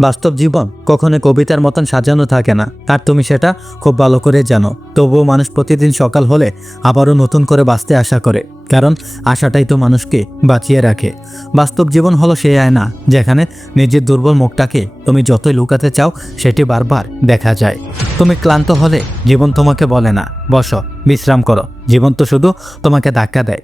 বাস্তব জীবন কখনো কবিতার মতন সাজানো থাকে না। আর তুমি সেটা খুব ভালো করে জানো। তবুও মানুষ প্রতিদিন সকাল হলে আবারও নতুন করে বাঁচতে আশা করে। কারণ আশাটাই তো মানুষকে বাঁচিয়ে রাখে। বাস্তব জীবন হলো সেই আয়না, যেখানে নিজের দুর্বল মুখটাকে তুমি যতই লুকাতে চাও, সেটি বারবার দেখা যায়। তুমি ক্লান্ত হলে জীবন তোমাকে বলে না, বসো, বিশ্রাম করো। জীবন তো শুধু তোমাকে ধাক্কা দেয়,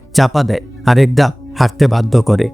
চাপা দেয় আর এক ধাপ হাঁটতে বাধ্য করে।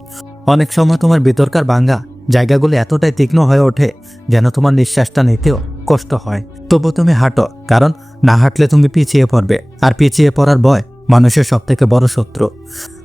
অনেক সময় তোমার ভিতরকার ভাঙ্গা জায়গাগুলো এতটাই তীক্ষ্ণ হয়ে ওঠে যেন তোমার নিঃশ্বাসটা নিতেও কষ্ট হয়। তবু তুমি হাঁটো, কারণ না হাঁটলে তুমি পিছিয়ে পড়বে। আর পিছিয়ে পড়ার ভয় মানুষের সব থেকে বড় শত্রু।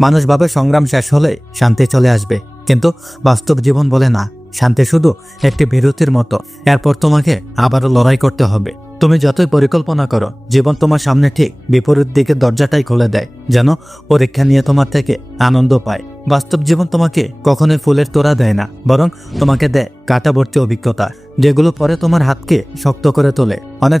মানুষ ভাবে সংগ্রাম শেষ হলে শান্তি চলে আসবে, কিন্তু বাস্তব জীবন বলে না। শান্তি শুধু একটি বিরতির মতো। এরপর তোমাকে আবারও লড়াই করতে হবে। তুমি যতই পরিকল্পনা করো, জীবন তোমার সামনে ঠিক বিপরীত দিকে দরজাটাই খুলে দেয়, যেন পরীক্ষা নিয়ে তোমার থেকে আনন্দ পায়। বাস্তব জীবন তোমাকে কখনোই ফুলের তোড়া দেয় না, বরং তোমাকে দেয় কাটাবর্তী অভিজ্ঞতা, যেগুলো পরে তোমার হাতকে শক্ত করে তোলে। অনেক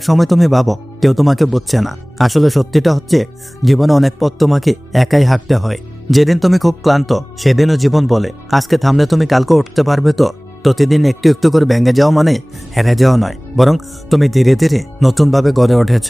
সময় তুমি ভাবো, কেউ তোমাকে বুঝছে না। আসলে সত্যিটা হচ্ছে, জীবনে অনেক পথ তোমাকে একাই হাঁটতে হয়। যেদিন তুমি খুব ক্লান্ত, সেদিনও জীবন বলে, আজকে থামলে তুমি কালকে উঠতে পারবে তো। প্রতিদিন একটু একটু করে ভেঙে যাওয়া মানে হেরে যাওয়া নয়, বরং তুমি ধীরে ধীরে নতুনভাবে গড়ে উঠেছ।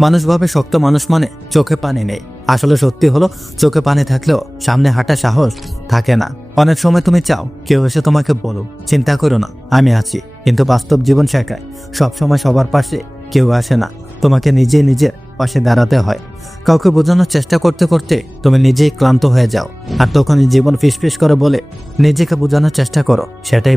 মানুষভাবে শক্ত মানুষ মানে চোখে পানি নেই। আসলে সত্যি হলো, চোখে পানি থাকলেও সামনে হাঁটা সাহস থাকে না। অনেক সময় তুমি চাও, কেউ এসে তোমাকে বলুক, চিন্তা করো না, আমি আছি। কিন্তু বাস্তব জীবন শেখায় সবসময় সবার পাশে কেউ আসে না, তোমাকে নিজে নিজের পাশে দাঁড়াতে হয়। কাউকে বোঝানোর চেষ্টা করতে করতে তুমি নিজেই ক্লান্ত হয়ে যাও, আর তখন জীবন ফিসফিস করে বলে, নিজেকে বোঝানোর চেষ্টা করো, সেটাই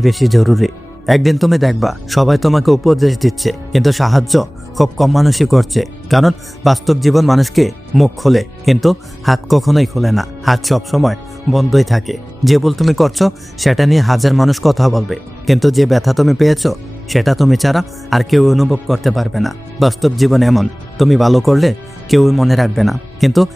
বেশি জরুরি। একদিন তুমি দেখবা, সবাই তোমাকে উপদেশ দিচ্ছে, কিন্তু সাহায্য খুব কম মানুষই করছে। কারণ বাস্তব জীবন মানুষকে মুখ খোলে, কিন্তু হাত কখনোই খোলে না। হাত সব সময় বন্ধই থাকে। যে ভুল তুমি করছ, সেটা নিয়ে হাজার মানুষ কথা বলবে। কিন্তু যে ব্যথা তুমি পেয়েছ, সেটা তুমি ছাড়া আর কেউ অনুভব করতে পারবে না। বাস্তব জীবন এমন, তুমি ভালো করলে কেউই মনে রাখবে না। কিন্তু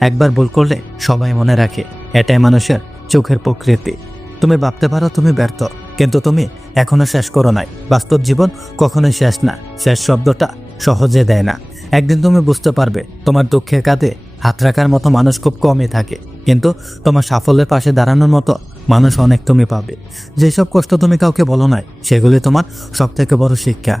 একবার ভুল করলে সবাই মনে রাখে, এটাই মানুষের চোখের প্রকৃতি। তুমি ভাবতে পারো তুমি ব্যর্থ। কিন্তু তুমি এখনও শেষ করো নাই। বাস্তব জীবন কখনোই শেষ না। শেষ শব্দটা সহজে দেয় না। একদিন তুমি বুঝতে পারবে, তোমার দুঃখের কাঁধে হাত রাখার মতো মানুষ খুব কমই থাকে। কিন্তু তোমার সাফল্যের পাশে দাঁড়ানোর মতো মানুষ অনেক তুমি পাবে। যেসব কষ্ট তুমি কাউকে বলো নাই, সেগুলি তোমার সব থেকে বড় শিক্ষা।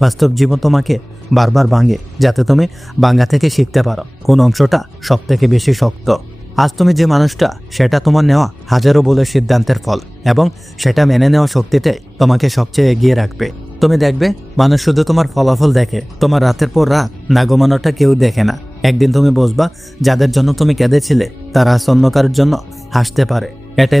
বাস্তব জীবন তোমাকে বারবার ভাঙে, যাতে তুমি বাঙ্গা থেকে শিখতে পারো। কোন অংশটা সব থেকে বেশি শক্ত। আজ তুমি যে মানুষটা, সেটা তোমার নেওয়া হাজারো বলে সিদ্ধান্তের ফল এবং সেটা মেনে নেওয়া শক্তিতে তোমাকে সবচেয়ে এগিয়ে রাখবে। তুমি দেখবে, মানুষ শুধু তোমার ফলাফল দেখে, তোমার রাতের পর রাত না ঘুমানোটা কেউ দেখে না। একদিন তুমি বুঝবা, যাদের জন্য তুমি কেঁদেছিলে, তারা আজ অন্য জন্য হাসতে পারে। এটাই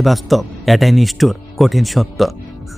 বাস্তব, এটাই নিষ্ঠুর, কঠিন সত্য।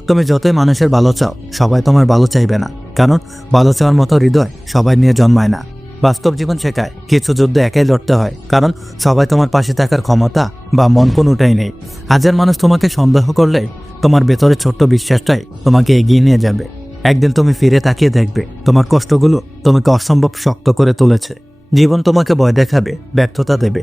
তুমি যতই মানুষের ভালো চাও, সবাই তোমার ভালো চাইবে না। কারণ ভালো চাওয়ার মতো হৃদয় সবাই নিয়ে জন্মায় না। বাস্তব জীবন শেখায়। কিছু যুদ্ধ একাই লড়তে হয়, কারণ সবাই তোমার পাশে থাকার ক্ষমতা বা মন কোনোটাই নেই। হাজার মানুষ তোমাকে সন্দেহ করলে তোমার ভেতরে ছোট্ট বিশ্বাসটাই তোমাকে এগিয়ে নিয়ে যাবে। একদিন তুমি ফিরে তাকিয়ে দেখবে, তোমার কষ্টগুলো তোমাকে অসম্ভব শক্ত করে তুলেছে। জীবন তোমাকে ভয় দেখাবে, ব্যর্থতা দেবে,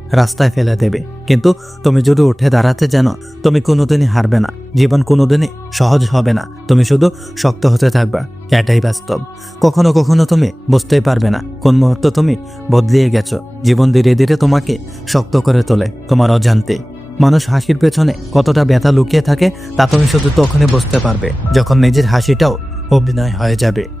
রাস্তায় ফেলে দেবে। কিন্তু তুমি যদি উঠে দাঁড়াতে জানো, তুমি কোনোদিনই হারবে না। জীবন কোনোদিনই সহজ হবে না। তুমি শুধু শক্ত হতে থাকবা। এটাই বাস্তব। কখনো কখনো তুমি বুঝতেই পারবে না, কোন মুহূর্ত তুমি বদলিয়ে গেছো। জীবন ধীরে ধীরে তোমাকে শক্ত করে তোলে, তোমার অজান্তে। মানুষ হাসির পেছনে কতটা ব্যথা লুকিয়ে থাকে, তা তুমি শুধু তখনই বুঝতে পারবে, যখন নিজের হাসিটাও অভিনয় হয়ে যাবে।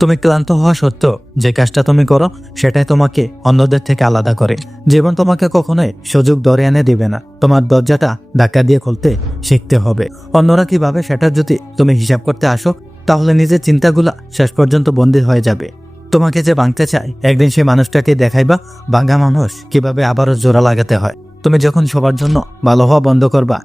তুমি ক্লান্ত হওয়া সত্ত্বেও যে কাজটা তুমি করো, সেটাই তোমাকে অন্যদের থেকে আলাদা করে। জীবন তোমাকে কখনোই সুযোগ দরে এনে দিবে না। তোমার দরজাটা ধাক্কা দিয়ে খুলতে শিখতে হবে। অন্যরা কীভাবে সেটা যদি তুমি হিসাব করতে আসো, তাহলে নিজের চিন্তাগুলা শেষ পর্যন্ত বন্দী হয়ে যাবে। তোমাকে যে ভাঙতে চায়, একদিন সেই মানুষটাকে দেখাইবা, ভাঙা মানুষ কীভাবে আবারও জোড়া লাগাতে হয়। তুমি যখন সবার জন্য ভালো হওয়া বন্ধ করবা,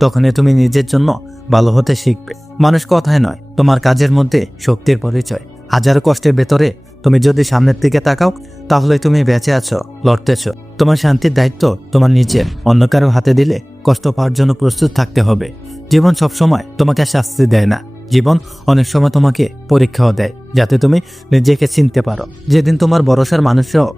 তখনই তুমি নিজের জন্য ভালো হতে শিখবে। মানুষ কথায় নয়, তোমার কাজের মধ্যে শক্তির পরিচয়। হাজার কষ্টের ভেতরে তুমি যদি সামনের দিকে তাকাও, তাহলে তুমি বেঁচে আছো, লড়তেছো। তোমার শান্তির দায়িত্ব তোমার নিজের। অন্য কারও হাতে দিলে কষ্ট পাওয়ার জন্য প্রস্তুত থাকতে হবে। জীবন সবসময় তোমাকে শাস্তি দেয় না। জীবন অনেক সময় তোমাকে পরীক্ষাও দেয়, যাতে তুমি নিজেকে চিনতে পারো। যেদিন তোমার ভরসার মানুষরাও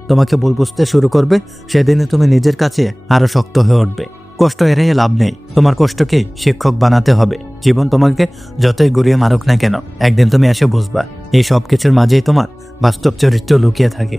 তোমাকে ভুল বুঝতে শুরু করবে সেদিনে তুমি নিজের কাছে আরও শক্ত হয়ে উঠবে। কষ্ট এড়িয়ে লাভ নেই। তোমার কষ্টকেই শিক্ষক বানাতে হবে। জীবন তোমাকে যতই গড়িয়ে মারুক না কেন, একদিন তুমি এসে বুঝবা, এই সব কিছুর মাঝেই তোমার বাস্তব চরিত্র লুকিয়ে থাকে।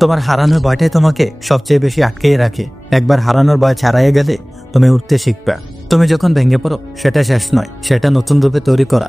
তোমার হারানোর ভয়টাই তোমাকে সবচেয়ে বেশি আটকেই রাখে। একবার হারানোর ভয় ছাড়াইয়ে গেলে তুমি উঠতে শিখবা। তুমি যখন ভেঙে পড়ো, সেটা শেষ নয়, সেটা নতুন রূপে তৈরি করা।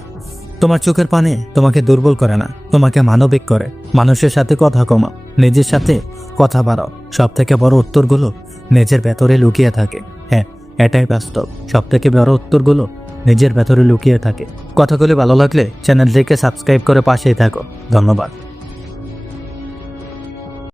তোমার চোখের পানে তোমাকে দুর্বল করে না, তোমাকে মানবিক করে। মানুষের সাথে কথা কমাও, নিজের সাথে কথা বাড়াও। সব থেকে বড় উত্তরগুলো নিজের ভেতরে লুকিয়ে থাকে। হ্যাঁ এটাই বাস্তব। সব থেকে বড় উত্তরগুলো নিজের ভেতরে লুকিয়ে থাকে। কথাগুলি ভালো লাগলে চ্যানেলটিকে সাবস্ক্রাইব করে পাশেই থাকো। ধন্যবাদ।